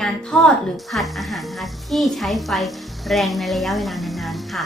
การทอดหรือผัดอาหารนะคะที่ใช้ไฟแรงในระยะเวลานานๆค่ะ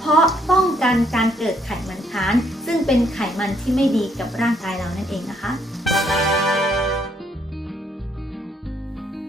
เพราะป้องกันการเกิดไขมันค้าน ซึ่งเป็นไขมันที่ไม่ดีกับร่างกายเรานั่นเองนะคะ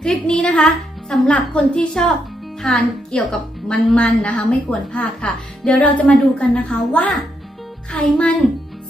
คลิปนี้นะคะสำหรับคนที่ชอบทานเกี่ยวกับมันๆนะคะ ไม่ควรพลาดค่ะ เดี๋ยวเราจะมาดูกันนะคะว่า ไขมัน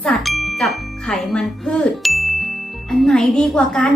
สัตว์กับไขมันพืช อันไหนดีกว่ากัน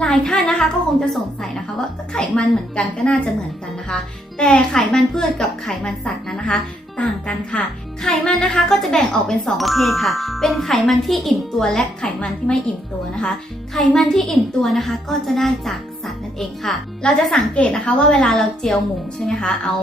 หลายท่านนะคะก็คงจะสงสัยนะคะ ว่าก็ไขมันเหมือนกันก็น่าจะเหมือนกันนะคะ แต่ไขมันพืชกับไขมันสัตว์นั้นนะคะ ต่างกันค่ะ ไขมันนะคะก็จะแบ่งออกเป็น 2 ประเภทค่ะ เป็นไขมันที่อิ่มตัวและไขมันที่ไม่อิ่มตัวนะคะ ไขมันที่อิ่มตัวนะคะ ก็จะได้จากสัตว์นั่นเองค่ะ เราจะสังเกตนะคะว่าเวลาเราเจียวหมูใช่ไหมคะเอา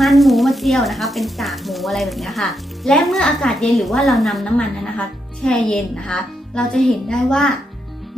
มันหมูมาเจียวนะคะ เป็นกากหมูอะไรแบบนี้ค่ะ และเมื่ออากาศเย็นหรือว่าเรานำน้ำมันนั้นนะคะ แช่เย็นนะคะ เราจะเห็นได้ว่า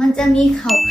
มันจะมี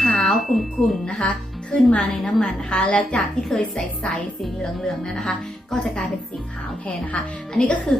ขาวๆขุ่นๆนะคะ ขึ้นมาในน้ำมันนะคะ แล้วจากที่เคยใสๆสีเหลืองๆนั้นนะคะ ก็จะกลายเป็นสีขาวแทนนะคะ อันนี้ก็คือ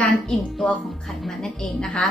การอิ่มตัวของไขมันนั่นเองนะคะ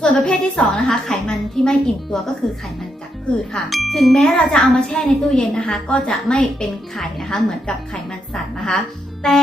ส่วนประเภทที่ 2 นะคะ ไขมันที่ไม่อิ่มตัวก็คือไขมันจากพืชค่ะ ถึงแม้เราจะเอามาแช่ในตู้เย็นนะคะ ก็จะไม่เป็นไข่นะคะ เหมือนกับไขมันสัตว์นะคะ แต่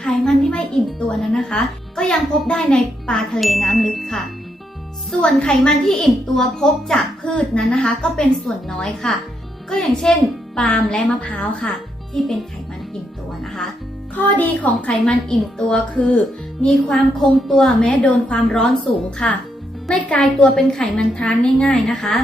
ไขมันที่ไม่อิ่มตัวนั้นนะคะ ก็ยังพบได้ในปลาทะเลน้ำลึกค่ะ ส่วนไขมันที่อิ่มตัวพบจากพืชนั้นนะคะ ก็เป็นส่วนน้อยค่ะ ก็อย่างเช่นปาล์มและมะพร้าวค่ะ ที่เป็นไขมันอิ่มตัวนะคะ ข้อดีของไขมันอิ่มตัวคือ มีความคงตัวแม้โดนความร้อนสูงค่ะ ไม่กลายตัวเป็นไขมันทรานง่าย ๆนะคะ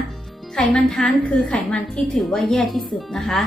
ไขมันทรานคือไขมันที่ถือว่าแย่ที่สุดนะคะ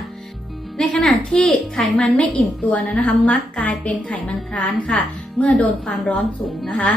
ในขณะที่ไขมันไม่อิ่มตัวนั้นนะคะ มักกลายเป็นไขมันทรานค่ะ เมื่อโดนความร้อนสูงนะคะ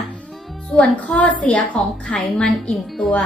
ส่วนข้อเสียของไขมันอิ่มตัว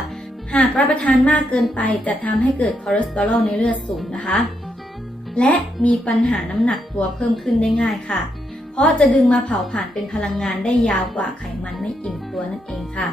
หากรับประทานมากเกินไปจะทำให้เกิดคอเลสเตอรอลในเลือดสูงนะคะ และมีปัญหาน้ำหนักตัวเพิ่มขึ้นได้ง่ายค่ะ เพราะจะดึงมาเผาผ่านเป็นพลังงานได้ยาวกว่าไขมันไม่อิ่มตัวนั่นเองค่ะ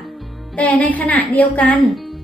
แต่ในขณะเดียวกัน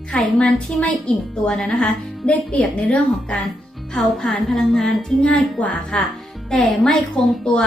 ไขมันที่ไม่อิ่มตัวนั้นนะคะ ได้เปรียบในเรื่องของการเผาผลาญพลังงานที่ง่ายกว่าค่ะ แต่ไม่คงตัว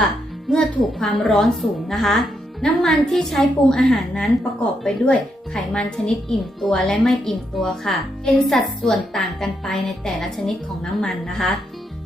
เมื่อถูกความร้อนสูงนะคะ น้ำมันที่ใช้ปรุงอาหารนั้นประกอบไปด้วยไขมันชนิดอิ่มตัวและไม่อิ่มตัวค่ะ เป็นสัดส่วนต่างกันไปในแต่ละชนิดของน้ำมันนะคะ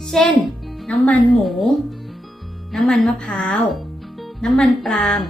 เช่น น้ำมันหมู น้ำมันมะพร้าว น้ำมันปาล์ม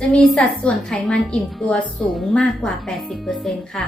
จะมีสัดส่วนไขมันอิ่มตัวสูงมากกว่า 80%ค่ะ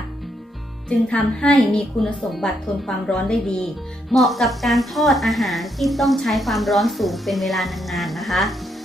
จึงทำให้มีคุณสมบัติทนความร้อนได้ดี เหมาะกับการทอดอาหารที่ต้องใช้ความร้อนสูงเป็นเวลานานๆนะคะ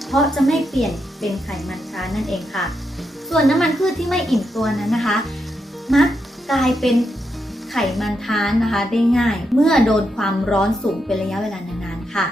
เพราะจะไม่เปลี่ยนเป็นไขมันทรานนั่นเองค่ะ ส่วนน้ำมันพืชที่ไม่อิ่มตัวนั้นนะคะ มักกลายเป็นไขมันทรานนะคะได้ง่าย เมื่อโดนความร้อนสูงเป็นระยะเวลานานๆค่ะ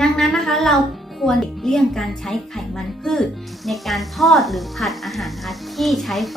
ดังนั้นนะคะเราควรหลีกเลี่ยงการใช้ไขมันพืช ในการทอดหรือผัดอาหารนะคะที่ใช้ไฟ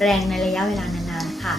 แรงในระยะเวลานานๆค่ะ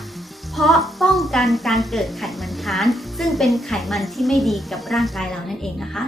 เพราะป้องกันการเกิดไขมันค้าน ซึ่งเป็นไขมันที่ไม่ดีกับร่างกายเรานั่นเองนะคะ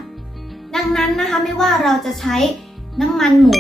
ดังนั้นนะคะไม่ว่าเราจะใช้น้ำมันหมู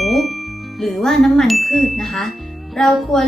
หรือว่าน้ำมันพืชนะคะ เราควร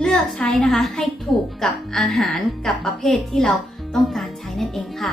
เลือกใช้นะคะให้ถูกกับอาหารกับประเภทที่เราต้องการใช้นั่นเองค่ะ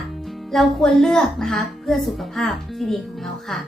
เราควรเลือกนะคะเพื่อสุขภาพที่ดีของเราค่ะ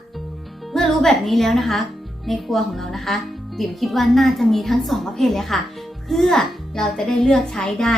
เมื่อรู้แบบนี้แล้วนะคะ ในครัวของเรานะคะบิ่มคิดว่าน่าจะมีทั้งสองประเภทเลยค่ะ เพื่อเราจะได้เลือกใช้ได้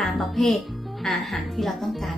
ตามประเภทอาหารที่เราต้องการ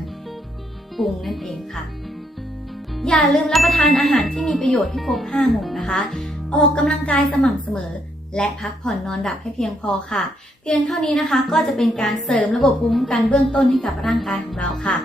ปรุงนั่นเองค่ะ อย่าลืมรับประทานอาหารที่มีประโยชน์ให้ครบ5หมู่นะคะ ออกกำลังกายสม่ำเสมอ และพักผ่อนนอนหลับให้เพียงพอค่ะ เพียงเท่านี้นะคะก็จะเป็นการเสริมระบบภูมิคุ้มกันเบื้องต้นให้กับร่างกายของเราค่ะ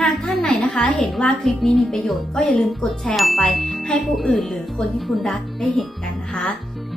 หากท่านไหนนะคะ เห็นว่าคลิปนี้มีประโยชน์ก็อย่าลืมกดแชร์ออกไป ให้ผู้อื่นหรือคนที่คุณรักได้เห็นกันนะคะ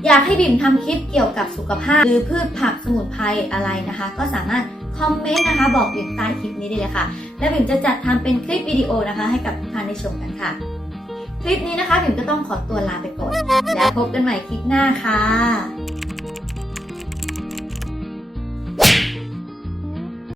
อยากให้บิ่มทำคลิปเกี่ยวกับสุขภาพ หรือพืชผักสมุนไพรอะไรนะคะ ก็สามารถคอมเมนต์นะคะ บอกบิ่มใต้คลิปนี้ได้เลยค่ะ และบิ่มจะจัดทำเป็นคลิปวิดีโอนะคะ ให้กับทุกท่านได้ชมกันค่ะ คลิปนี้นะคะบิ่มก็ต้องขอตัวลาไปก่อนแล้วพบกันใหม่คลิปหน้าค่ะ